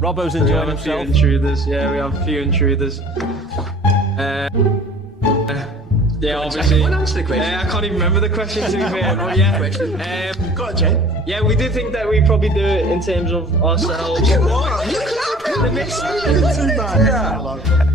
Robbo's enjoying We enjoying have a few intruders. Yeah, we have a few intruders. Uh, yeah, obviously. What answer the question? Uh, I can't even remember the question to be fair. Yeah, um, Go on, Jen. yeah, we do think that we probably do it in terms of ourselves. you What? You clapping?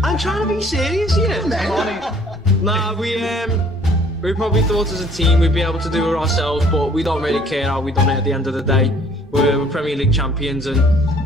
I'm trying to be serious here. Nah, we um, we probably thought as a team we'd be able to do it ourselves, but we don't really care how we done it. At the end of the day, we're, we're Premier League champions and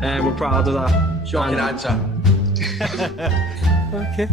um, we're proud of that. Shocking And- answer. Okay.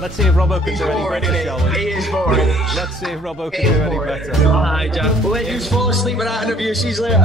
Let's see if Robbo can He's do any better, isn't shall he? we? He is boring. Let's see if Robbo can do any boring. better. Hi, Jack. We'll let you fall asleep with that interview. She's later.